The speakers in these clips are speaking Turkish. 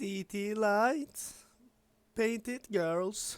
City lights, painted girls.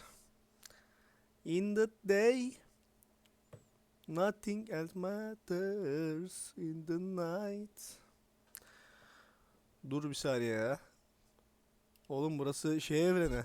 In the day, nothing else matters in the night. Dur bir saniye ya. Oğlum burası şey evreni.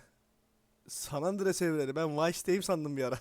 San Andreas evreni. Ben Vice'deyim sandım bir ara.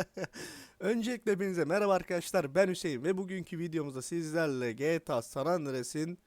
Öncelikle hepinize merhaba arkadaşlar. Ben Hüseyin ve bugünkü videomuzda sizlerle GTA San Andreas'in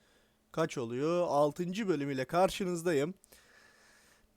kaç oluyor? 6. bölümüyle karşınızdayım.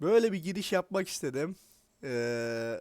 Böyle bir giriş yapmak istedim. Ee,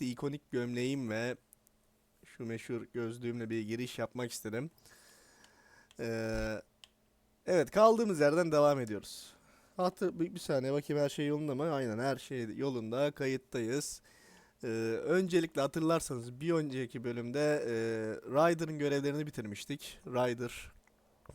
ikonik gömleğim ve şu meşhur gözlüğümle bir giriş yapmak istedim. Ee, evet kaldığımız yerden devam ediyoruz. Hatır, bir, bir saniye bakayım her şey yolunda mı? Aynen her şey yolunda kayıttayız. Ee, öncelikle hatırlarsanız bir önceki bölümde e, Ryder'ın görevlerini bitirmiştik. Ryder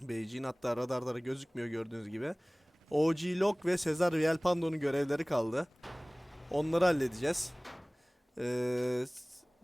Beijing hatta radarlara gözükmüyor gördüğünüz gibi. OG Lock ve Cesar Vielpando'nun görevleri kaldı. Onları halledeceğiz. Ee,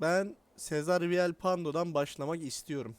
ben Cesar Vielpando'dan başlamak istiyorum.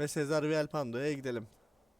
Ve Cesar Vielpando'ya gidelim.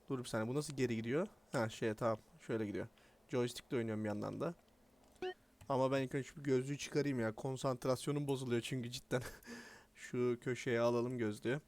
Dur bir saniye bu nasıl geri gidiyor? Ha şey tamam şöyle gidiyor. Joystick'le oynuyorum bir yandan da. Ama ben ilk önce bir gözlüğü çıkarayım ya. Konsantrasyonum bozuluyor çünkü cidden. Şu köşeye alalım gözlüğü.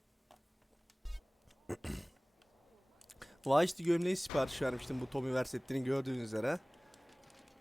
Vahişti gömleği sipariş vermiştim bu Tommy Versetti'nin gördüğünüz üzere.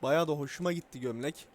Bayağı da hoşuma gitti gömlek.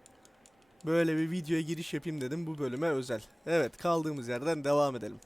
Böyle bir videoya giriş yapayım dedim bu bölüme özel. Evet kaldığımız yerden devam edelim.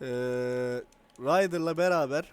Ee, Ryder'la beraber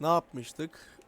ne yapmıştık?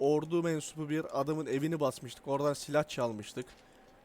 Ordu mensubu bir adamın evini basmıştık. Oradan silah çalmıştık.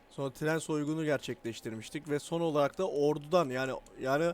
Sonra tren soygunu gerçekleştirmiştik ve son olarak da ordudan yani yani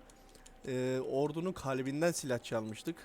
e, ordunun kalbinden silah çalmıştık.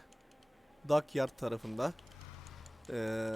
Dockyard tarafında. E,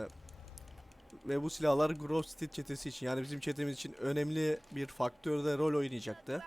ve bu silahlar Grove Street çetesi için yani bizim çetemiz için önemli bir faktörde rol oynayacaktı.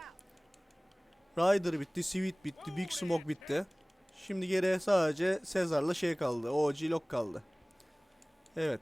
Rider bitti, Sweet bitti, Big Smoke bitti. Şimdi geriye sadece Caesar'la şey kaldı. OG Lock kaldı. Evet.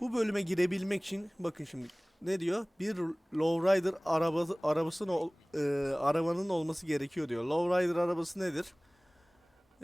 Bu bölüme girebilmek için bakın şimdi ne diyor? Bir lowrider arabası arabasının e, arabanın olması gerekiyor diyor. Lowrider arabası nedir?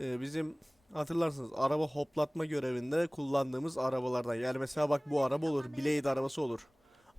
E, bizim hatırlarsınız araba hoplatma görevinde kullandığımız arabalardan. Yani mesela bak bu araba olur, Blade arabası olur.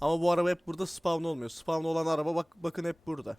Ama bu araba hep burada spawn olmuyor. Spawn olan araba bak bakın hep burada.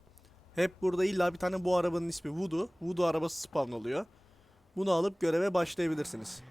Hep burada illa bir tane bu arabanın ismi Voodoo. Voodoo arabası spawn oluyor. Bunu alıp göreve başlayabilirsiniz.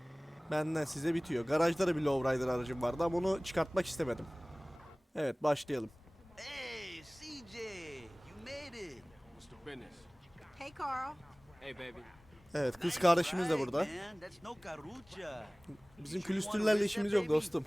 Benden size bitiyor. Garajda da bir lowrider aracım vardı ama onu çıkartmak istemedim. Evet başlayalım. Hey, CJ, you made it. Business? Hey, Carl. Hey, baby. Evet kız kardeşimiz de burada. Bizim külüstürlerle işimiz yok dostum.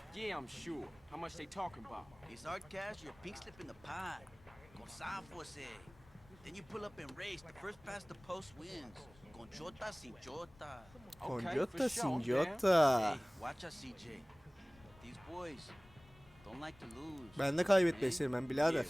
Then you pull up and race. The first past the post wins. Con chota sin chota. Conjota for sure, man. sinjota. Hey, watch us, CJ. These boys don't like to lose. Ben de kaybetmeyi sevmem Yeah, birader.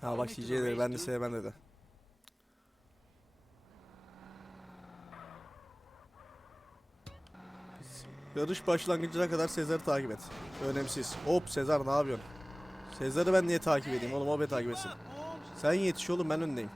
Ha bak CJ dedi ben de sevmem dedi. Yarış başlangıcına kadar Sezar'ı takip et. Önemsiz. Hop Sezar ne yapıyorsun? Sezar'ı ben niye takip edeyim oğlum o beni takip etsin. Sen yetiş oğlum ben öndeyim.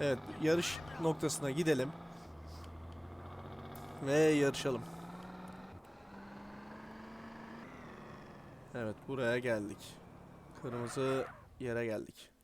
Evet yarış noktasına gidelim. Ve yarışalım. Evet buraya geldik. Kırmızı yere geldik.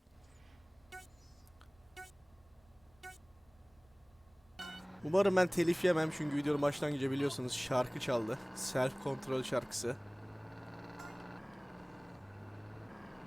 Umarım ben telif yemem çünkü videonun başlangıcı biliyorsunuz şarkı çaldı. Self Control şarkısı.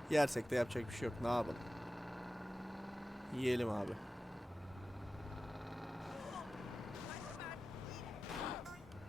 Yersek de yapacak bir şey yok. Ne yapalım? Yiyelim abi.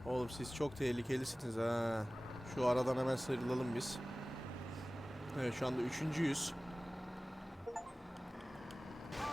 Oğlum siz çok tehlikelisiniz ha. Şu aradan hemen sıyrılalım biz. Evet şu anda üçüncüyüz.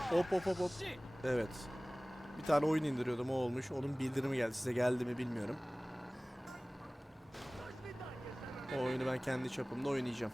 Hop hop hop hop. Evet. Bir tane oyun indiriyordum o olmuş. Onun bildirimi geldi. Size geldi mi bilmiyorum. O oyunu ben kendi çapımda oynayacağım.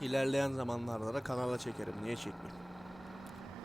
İlerleyen zamanlarda da kanala çekerim. Niye çekmeyeyim?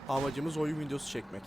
Amacımız oyun videosu çekmek.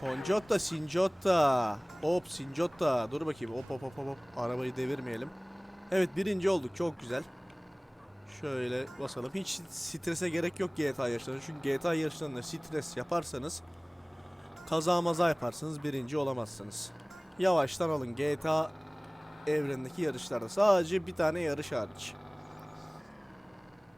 Conjotta Sinjotta. Hop Sinjotta. Dur bakayım. Hop hop hop. hop. Arabayı devirmeyelim. Evet birinci olduk. Çok güzel. Şöyle basalım. Hiç strese gerek yok GTA yarışlarında. Çünkü GTA yarışlarında stres yaparsanız kaza maza yaparsınız. Birinci olamazsınız. Yavaştan alın GTA evrenindeki yarışlarda. Sadece bir tane yarış hariç.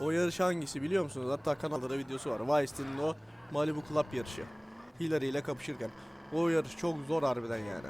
O yarış hangisi biliyor musunuz? Hatta kanalda da videosu var. Vice City'nin o Malibu Club yarışı. Hillary ile kapışırken. O yarış çok zor harbiden yani.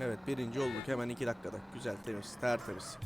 Evet birinci olduk hemen iki dakikada. Güzel temiz tertemiz.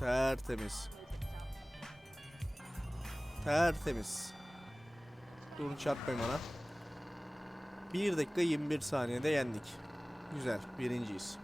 Tertemiz. Tertemiz. Durun çarpmayın bana. 1 dakika 21 saniyede yendik. Güzel birinciyiz.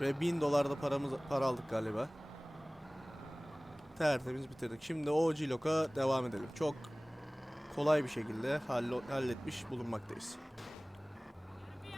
Ve 1000 dolar da paramız para aldık galiba. Tertemiz bitirdik. Şimdi OG Loka devam edelim. Çok kolay bir şekilde halletmiş bulunmaktayız.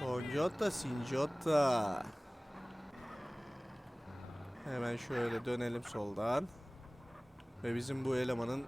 Conjota Sinjota. Hemen şöyle dönelim soldan. Ve bizim bu elemanın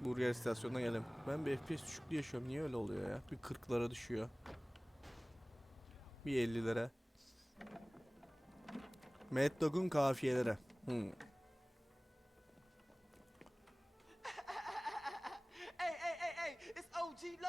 burger istasyonuna gelelim. Ben bir FPS düşüklüğü yaşıyorum. Niye öyle oluyor ya? Bir 40'lara düşüyor. Bir 50'lere. Mad Dog'un kafiyeleri. Hmm.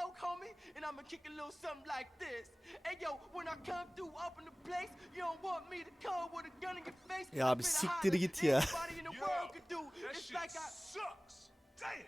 OG Loke, homie, and I'ma kick a little something like this. Hey, yo, when I come through up in the place, you don't want me to come with a gun in your face. Ya I'm bir finna siktir holler git ya. Anybody in the world could do. That It's shit like I, sucks. Damn.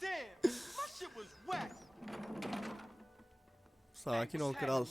damn, my shit was whack. Sakin ol Hey, kral.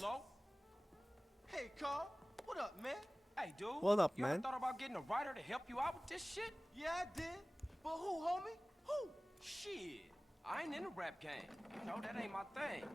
Hey, Carl, what up, man? Hey, dude. What up, you ever man? thought about getting a writer to help you out with this shit? Yeah, I did. But who, homie? Who? Shit. I ain't in the rap game. You know, that ain't my thing.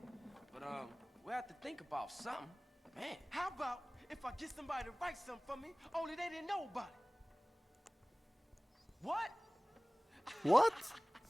But, um, we have to think about something. Man. How about if I get somebody to write something for me, only they didn't know about it? What? What?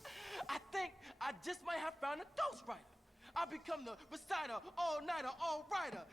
I think I just might have found a ghostwriter. I become the reciter, all-nighter, all-writer.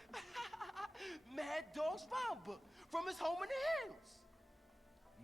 Mad Dog's rhyme book from his home in the hills.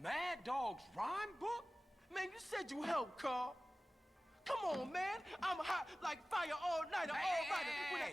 Mad Dog's rhyme book? Man, you said you helped, Carl.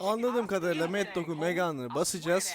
Anladığım kadarıyla Mad Dog'un Megan'ı basacağız.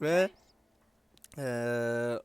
Ve eee,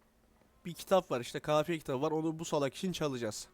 bir kitap var işte kafiye kitabı var onu bu salak için çalacağız.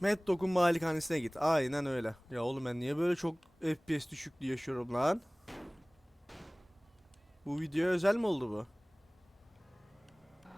Mad Dog'un malikanesine git. Aynen öyle. Ya oğlum ben niye böyle çok FPS düşüklüğü yaşıyorum lan? Bu video özel mi oldu bu?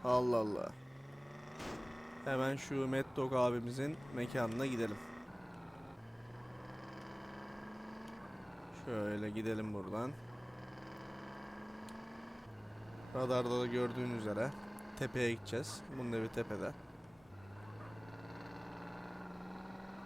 Allah Allah. Hemen şu Mad Dog abimizin mekanına gidelim. Şöyle gidelim buradan. Radarda da gördüğün üzere tepeye gideceğiz. Bunun evi tepede.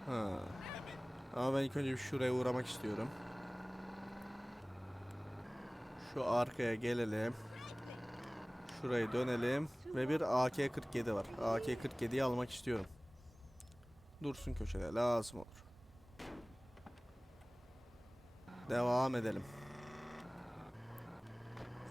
Ha. Ama ben ilk önce bir şuraya uğramak istiyorum. Şu arkaya gelelim. Şurayı dönelim ve bir AK-47 var. AK-47'yi almak istiyorum. Dursun köşede lazım olur. Devam edelim.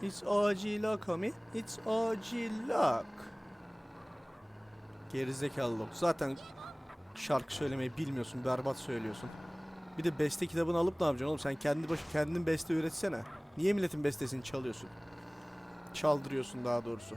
It's luck homie. It's OG luck. Gerizekalı lock. Zaten şarkı söylemeyi bilmiyorsun. Berbat söylüyorsun. Bir de beste kitabını alıp ne yapacaksın oğlum? Sen kendi başı kendin beste üretsene. Niye milletin bestesini çalıyorsun? Çaldırıyorsun daha doğrusu.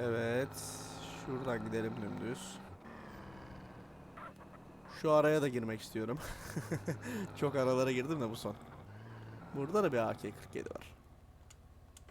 Evet. Şuradan gidelim dümdüz. Şu araya da girmek istiyorum. Çok aralara girdim de bu son. Burada da bir AK-47 var.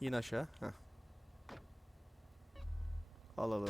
İn aşağı. Heh. Alalım.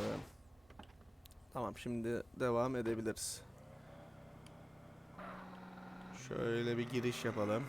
Tamam şimdi devam edebiliriz. Şöyle bir giriş yapalım.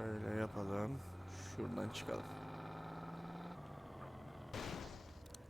Şöyle yapalım. Şuradan çıkalım.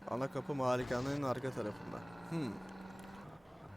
Ana kapı malikanenin arka tarafında. Hmm.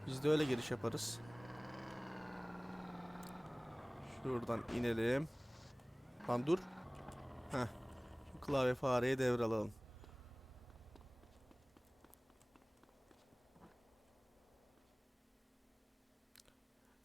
Biz de öyle giriş yaparız. Şuradan inelim. Lan dur. Heh. Şu klavye fareyi devralalım.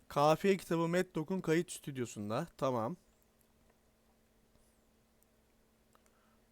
Kafiye kitabı Mad Dog'un kayıt stüdyosunda. Tamam.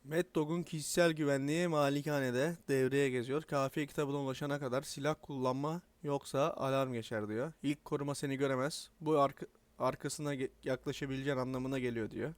Mad Dog'un kişisel güvenliği malikanede devreye geziyor. Kafiye kitabına ulaşana kadar silah kullanma yoksa alarm geçer diyor. İlk koruma seni göremez. Bu arka, arkasına yaklaşabileceğin anlamına geliyor diyor.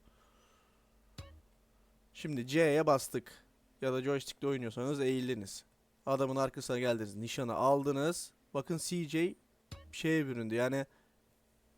Şimdi C'ye bastık. ya da joystickle oynuyorsanız eğildiniz. Adamın arkasına geldiniz. Nişanı aldınız. Bakın CJ şeye büründü. Yani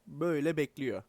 böyle bekliyor.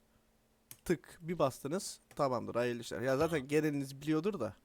Tık bir bastınız. Tamamdır hayırlı işler. Ya zaten geneliniz biliyordur da.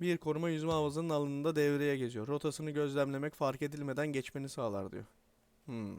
Bir koruma yüzme havuzunun alanında devreye geziyor. Rotasını gözlemlemek fark edilmeden geçmeni sağlar diyor. Hmm.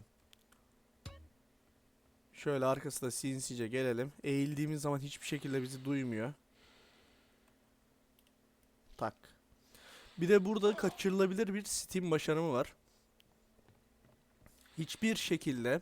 Şöyle arkasında sinsice gelelim. Eğildiğimiz zaman hiçbir şekilde bizi duymuyor. Tak. Bir de burada kaçırılabilir bir Steam başarımı var. Hiçbir şekilde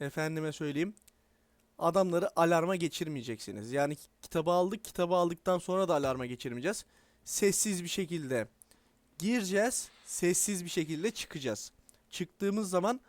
efendime söyleyeyim adamları alarma geçirmeyeceksiniz. Yani kitabı aldık, kitabı aldıktan sonra da alarma geçirmeyeceğiz. Sessiz bir şekilde gireceğiz, sessiz bir şekilde çıkacağız. Çıktığımız zaman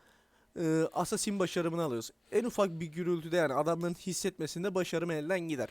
e, Assassin başarımını alıyoruz. En ufak bir gürültüde yani adamların hissetmesinde başarım elden gider.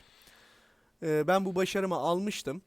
E, ben bu başarımı almıştım.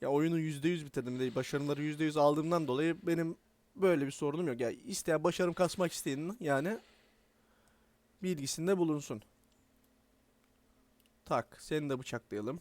Ya oyunu %100 bitirdim de başarımları %100 aldığımdan dolayı benim böyle bir sorunum yok. Ya isteyen başarım kasmak isteyen yani bilgisinde bulunsun. Tak seni de bıçaklayalım.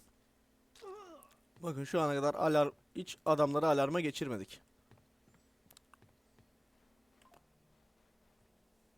Bakın şu ana kadar alarm hiç adamları alarma geçirmedik.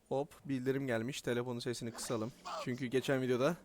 Hop bildirim gelmiş. Telefonun sesini kısalım. Çünkü geçen videoda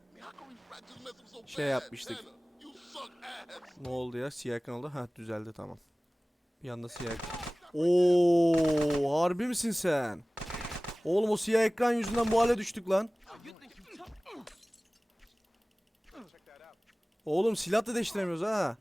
şey yapmıştık. Ne oldu ya? Siyah ekran. Ha düzeldi tamam. Bir anda siyah. Oo, harbi misin sen? Oğlum o siyah ekran yüzünden bu hale düştük lan. Oğlum silah da değiştiremiyoruz ha.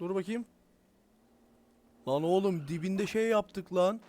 Dur bakayım. Lan oğlum dibinde şey yaptık lan.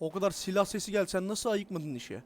O kadar silah sesi geldi. Sen nasıl ayıkmadın işi?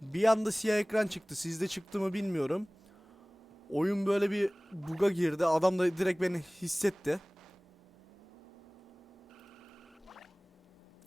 Bir anda siyah ekran çıktı. Sizde çıktı mı bilmiyorum. Oyun böyle bir buga girdi. Adam da direkt beni hissetti.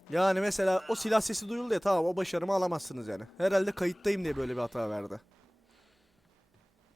Yani mesela o silah sesi duyuldu ya tamam o başarımı alamazsınız yani. Herhalde kayıttayım diye böyle bir hata verdi.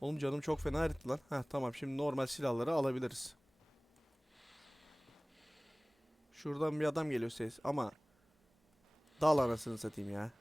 Oğlum canım çok fena eritti lan. Heh tamam şimdi normal silahları alabiliriz. Şuradan bir adam geliyor ses ama dal anasını satayım ya.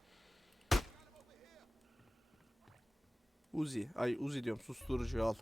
Uzi. Ay Uzi diyorum susturucu al.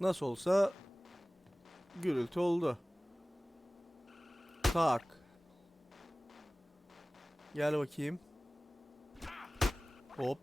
Nasıl olsa gürültü oldu. Tak. Gel bakayım. Hop.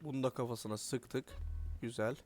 Bunu da kafasına sıktık. Güzel.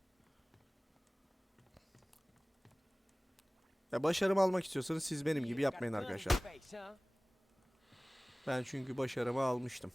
Ya başarım almak istiyorsanız siz benim gibi yapmayın arkadaşlar. Ben çünkü başarımı almıştım.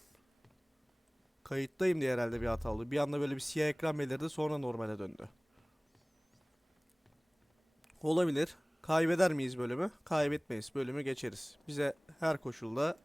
Kayıttayım diye herhalde bir hata oldu. Bir anda böyle bir siyah ekran belirdi sonra normale döndü. Olabilir. Kaybeder miyiz bölümü? Kaybetmeyiz. Bölümü geçeriz. Bize her koşulda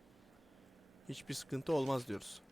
hiçbir sıkıntı olmaz diyoruz.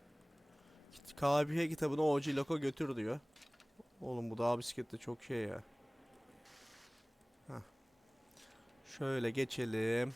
KBH kitabını OG Loco götür diyor. Oğlum bu dağ bisiklette çok şey ya. Heh. Şöyle geçelim.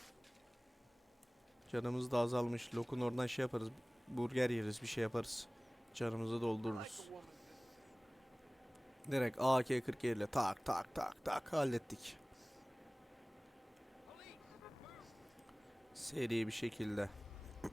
Canımız da azalmış. Lokun oradan şey yaparız. Burger yeriz, bir şey yaparız. Canımızı doldururuz. Direkt AK-47 ile tak tak tak tak hallettik. Seri bir şekilde.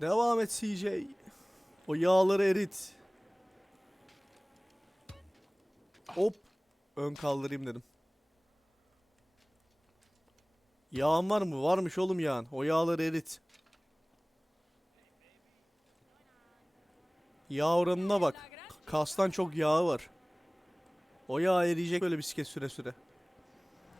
Devam et CJ. O yağları erit. Hop. Ön kaldırayım dedim. Yağın var mı? Varmış oğlum yağın. O yağları erit. Yağ oranına bak. Kastan çok yağı var. O yağ eriyecek böyle bisiklet süre süre.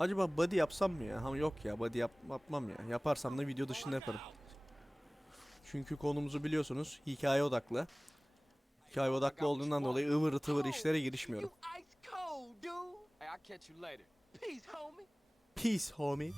Acaba body yapsam mı ya? Ama yok ya body yap yapmam ya. Yaparsam da video dışında yaparım. Çünkü konumuzu biliyorsunuz hikaye odaklı. Hikaye odaklı olduğundan dolayı ıvır tıvır işlere girişmiyorum. Peace, homie.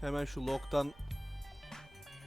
Hemen şu loktan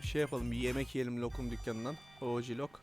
şey yapalım bir yemek yiyelim lokum dükkanından. OG lok.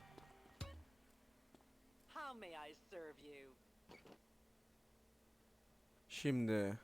Şimdi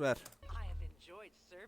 ver.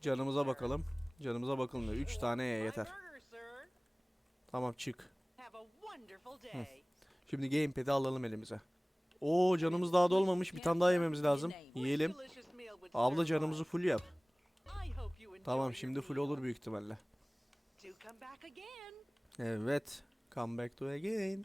Canımıza bakalım. Canımıza bakalım da 3 tane yeter. Tamam çık. Day. Şimdi gamepad'i alalım elimize. Oo canımız daha dolmamış. Bir tane daha yememiz lazım. Yiyelim. Abla canımızı full yap. Tamam şimdi full olur büyük ihtimalle. Do come back again. Evet. Come back to again.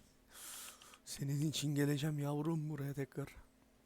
Senin için geleceğim yavrum buraya tekrar.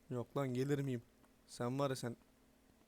Yok lan gelir miyim? Sen var ya sen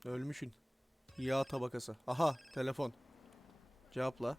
ölmüşsün. Yağ tabakası. Aha telefon. Cevapla.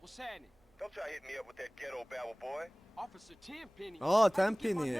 What's happening? Don't try hit me up with that ghetto babble, boy. Officer Tenpenny. Aa Tenpenny.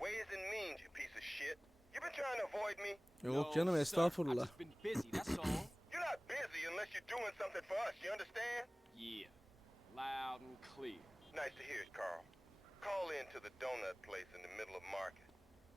Ways and means, you piece of shit. You been trying to avoid me? Yok canım estağfurullah. Not busy unless you're doing something for us, you understand? yeah. Loud and clear. Nice to hear it, Carl. Call in to the donut place in the middle of market.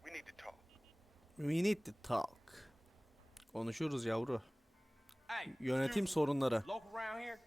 We need to talk. We need to talk. Konuşuruz yavru. Hey, Yönetim sorunları. Local around here?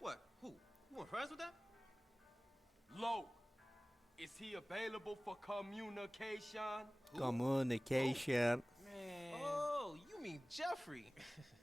What? Who? You want friends with that? Low. Is he available for communication? Communication. Man. Oh, you mean Jeffrey?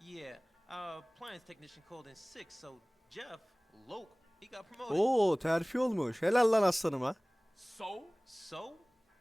yeah. Our appliance technician called in sick, so Jeff, Loke, he got promoted. Oo terfi olmuş. Helal lan aslanıma. So? So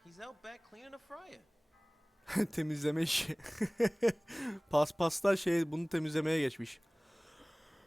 he's out back cleaning the fryer. Temizleme işi. Paspaslar şey bunu temizlemeye geçmiş.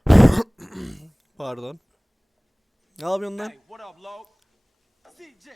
Pardon. Ne yapıyorsun lan? Hey, what up, Low? CJ,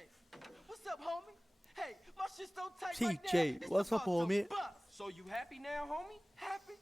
what's up, homie? Hey, my shit's so tight right now. CJ, it's what's up, about to homie? bust. So you happy now, homie? Happy?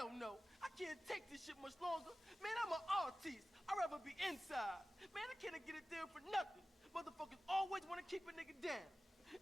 Man, hell no. I can't take this shit much longer. Man, I'm an artist. I'd rather be inside. Man, I can't get it there for nothing. Motherfuckers always want to keep a nigga down.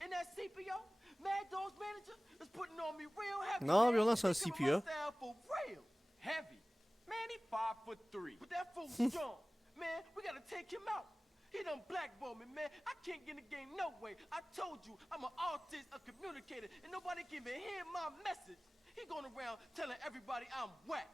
And that CPO, Mad Dog's manager, is putting on me real heavy. Ne yapıyor lan man. sen He CPO? for real. Heavy. Man, he five foot three. But that fool's strong. Man, we gotta take him out. He done blackballed me, man. I can't get in the game no way. I told you, I'm an artist, a communicator, and nobody can even hear my message. He going around telling everybody I'm whack.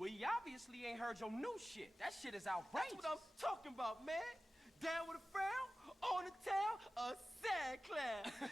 Well, he obviously ain't heard your new shit. That shit is outrageous. That's what I'm talking about, man. Down with a frown, on the tail, a sad clown.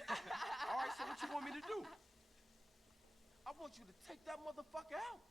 All right, so what you want me to do? I want you to take that motherfucker out.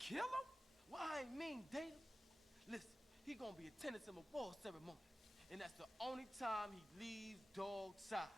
Kill him? Well, I ain't mean date him. Listen, he gonna be attending some award ceremony. And that's the only time he leaves dog's side.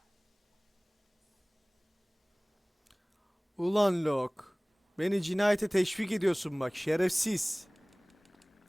Ulan Lok. Beni cinayete teşvik ediyorsun bak şerefsiz.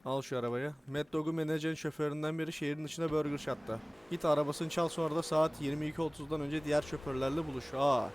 Al şu arabayı. Mad Dog'un menajerin şoföründen biri şehrin dışına burger shot'ta. Git arabasını çal sonra da saat 22.30'dan önce diğer şoförlerle buluş. Aa.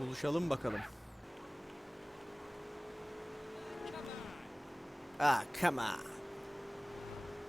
Buluşalım bakalım. Ah, come on.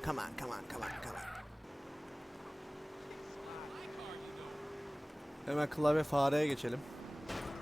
Come on, come on, come on, come on. Hemen klavye fareye geçelim.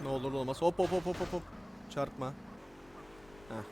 Ne olur ne olmaz. Hop hop hop hop hop. Çarpma. Heh.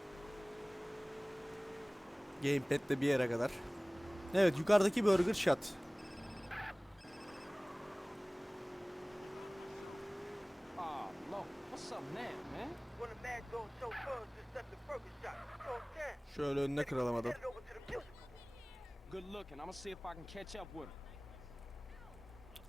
Gamepad de bir yere kadar. Evet yukarıdaki burger shot. Şöyle önüne kıralım adam.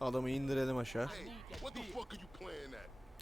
Adamı indirelim aşağı.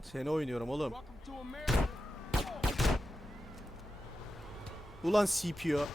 Seni oynuyorum oğlum. Ulan CPO.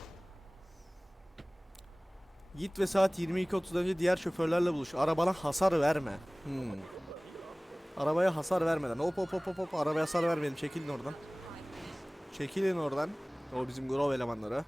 Git ve saat 22.30'dan önce diğer şoförlerle buluş. Arabana hasar verme. Hmm. Arabaya hasar vermeden. Hop hop hop hop hop. Arabaya hasar vermeyelim. Çekilin oradan. Çekilin oradan. O bizim Grove elemanları.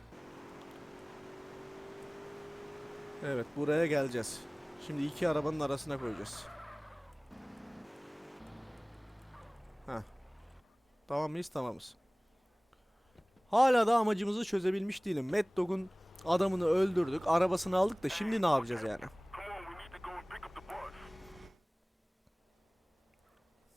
Evet buraya geleceğiz. Şimdi iki arabanın arasına koyacağız. Heh. Tamam mıyız? Tamamız. Hala da amacımızı çözebilmiş değilim. Mad Dog'un adamını öldürdük. Arabasını aldık da şimdi ne yapacağız yani?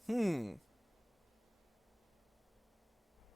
Hmm.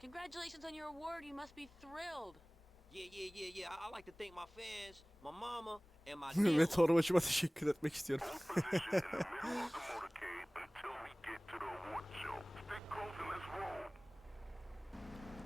Congratulations on your award. You must be thrilled. Yeah, yeah, yeah, yeah. I, like to thank my fans, my mama, and my Ve dealer. torbacıma teşekkür etmek istiyorum.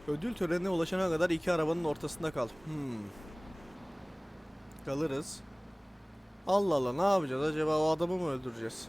Ödül törenine ulaşana kadar iki arabanın ortasında kal. Hmm. Kalırız. Allah Allah ne yapacağız acaba o adamı mı öldüreceğiz?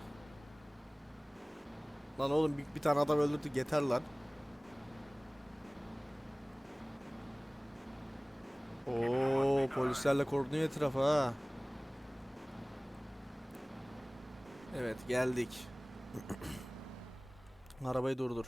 Lan oğlum bir, bir tane adam öldürdük yeter lan. Oo polislerle korunuyor etrafı ha. Evet geldik. Arabayı durdur.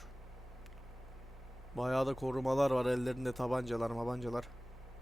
Bayağı da korumalar var ellerinde tabancalar mabancalar.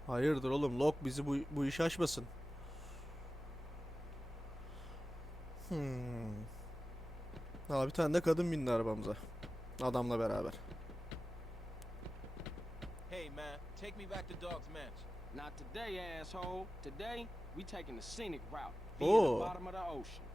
Hayırdır oğlum Lok bizi bu, bu işe açmasın. Hmm. Aa, bir tane de kadın bindi arabamıza. Adamla beraber. Hey, man, take me back to Dog's Mansion. Not today, asshole. Today, we taking the scenic route. Ocean.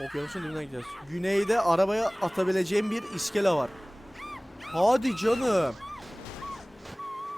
Okyanusun dibinden gideceğiz. Güneyde arabaya atabileceğim bir iskele var. Hadi canım.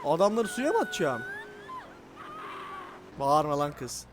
Adamları suya mı atacağım? Bağırma lan kız.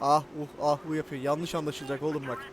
Ah uh ah bu yapıyor. Yanlış anlaşılacak oğlum bak.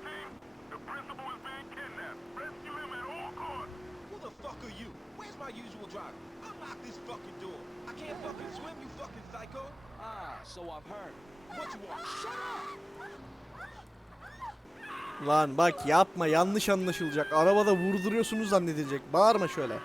Lan bak yapma yanlış anlaşılacak. Arabada vurduruyorsunuz zannedilecek. Bağırma şöyle.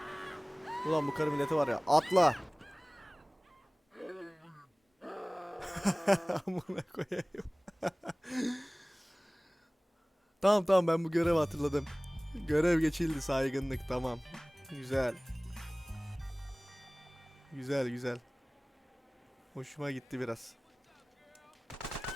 Ulan bu karı milleti var ya. Atla. Amına koyayım. tamam tamam ben bu görevi hatırladım. Görev geçildi saygınlık tamam. Güzel. Güzel güzel. Hoşuma gitti biraz.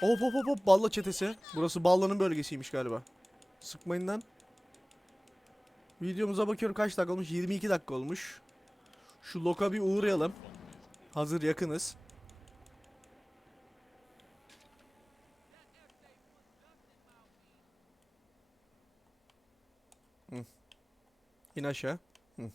Hop hop hop hop Balla çetesi. Burası Balla'nın bölgesiymiş galiba. Sıkmayın lan. Videomuza bakıyorum kaç dakika olmuş? 22 dakika olmuş. Şu loka bir uğrayalım. Hazır yakınız. Hı. İn aşağı. Man.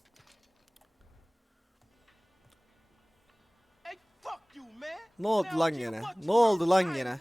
Ne oldu lan gene? Ne oldu lan gene?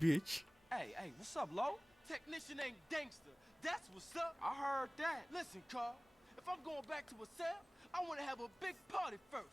Bitch. Hey, hey, what's up, Lo? Technician ain't gangster. That's what's up. I heard that. Listen, Carl. If I'm going back to a cell, I want to have a big party first.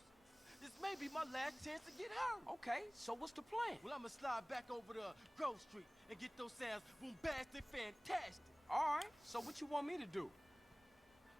This may be my last chance to get her. Okay, so what's the plan? Well, I'ma slide back over to Grove Street and get those sounds bombastic, fantastic. All right, so what you want me to do?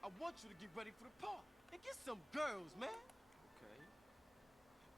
I want you to get ready for the party and get some girls, man. Okay.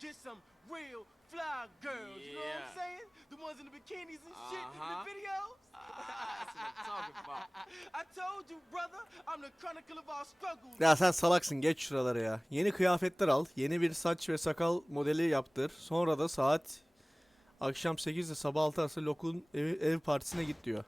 Get some real fly girls. You know what I'm Yeah. saying? The ones in the bikinis and shit in the Uh-huh. videos. That's what I'm talking about. I told you, brother. I'm the chronicle of our struggles. Ya sen salaksın geç şuraları ya. Yeni kıyafetler al. Yeni bir saç ve sakal modeli yaptır. Sonra da saat akşam 8 ile sabah 6 arası Lok'un ev, ev partisine git diyor.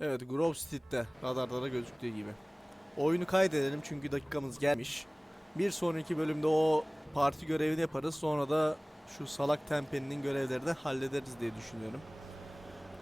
Evet Grove Street'te radarda da gözüktüğü gibi. Oyunu kaydedelim çünkü dakikamız gelmiş. Bir sonraki bölümde o parti görevini yaparız. Sonra da şu salak tempeninin görevlerini de hallederiz diye düşünüyorum.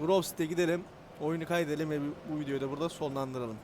Grove Street'e gidelim. Oyunu kaydedelim ve bu videoyu da burada sonlandıralım.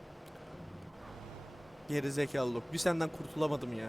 Geri zekalı Lok. Bir senden kurtulamadım ya.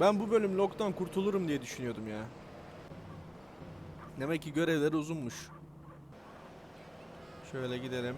Ben bu bölüm Lok'tan kurtulurum diye düşünüyordum ya. Demek ki görevleri uzunmuş. Şöyle gidelim.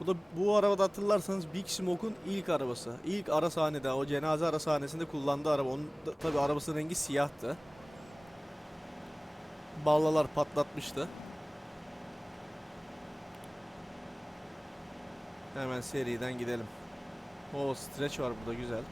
Bu da bu arabada hatırlarsanız Big Smoke'un ilk arabası. İlk ara sahnede o cenaze ara sahnesinde kullandığı araba. Onun da, tabi arabasının rengi siyahtı. Ballalar patlatmıştı. Hemen seriden gidelim. O stretch var burada güzel.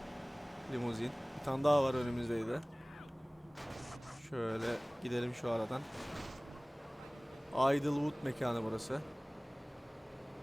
Limuzin. Bir tane daha var önümüzdeydi. Şöyle gidelim şu aradan. Idlewood mekanı burası.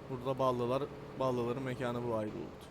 Burada ballılar, ballıların mekanı bu Idlewood.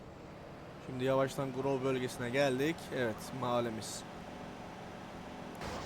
Şimdi yavaştan Grove bölgesine geldik. Evet, mahallemiz.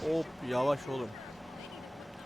Hop, yavaş oğlum.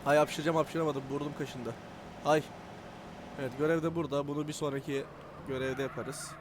Hay hapşıracağım hapşıramadım, burnum kaşındı. Hay. Evet, görev de burada. Bunu bir sonraki görevde yaparız.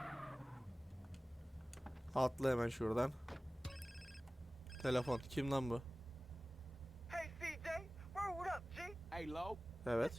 Atla hemen şuradan. Telefon. Kim lan bu? Hey, CJ, word up, G. Hey, Lo. Evet.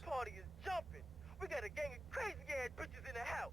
We got a gang of crazy ass bitches in the house.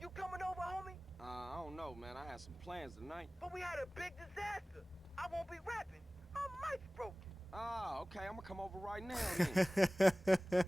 You coming over, homie? Uh, I don't know, man. I had some plans tonight. But we had a big disaster. I won't be rapping. My mic's broken. Ah, okay. I'm gonna come over right now then.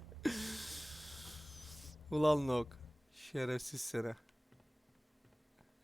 Ulan Nok. Şerefsiz seni.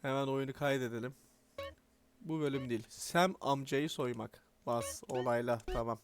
Hemen oyunu kaydedelim. Bu bölüm değil. Sam amcayı soymak. Bas olayla tamam.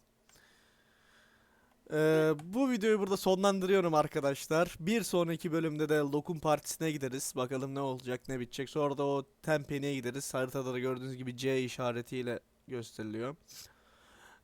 Ee, bu videoyu burada sonlandırıyorum arkadaşlar. Bir sonraki bölümde de Lokum Partisi'ne gideriz. Bakalım ne olacak ne bitecek. Sonra da o Tempe'ye gideriz. Haritada da gördüğünüz gibi C işaretiyle gösteriliyor.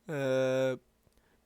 Ee,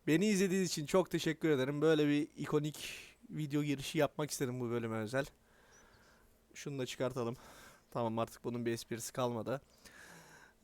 beni izlediğiniz için çok teşekkür ederim. Böyle bir ikonik video girişi yapmak istedim bu bölüme özel. Şunu da çıkartalım. Tamam artık bunun bir esprisi kalmadı.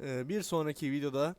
Ee, bir sonraki videoda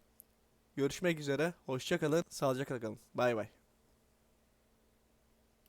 görüşmek üzere. Hoşçakalın. Sağlıcakla kalın. Bay bay.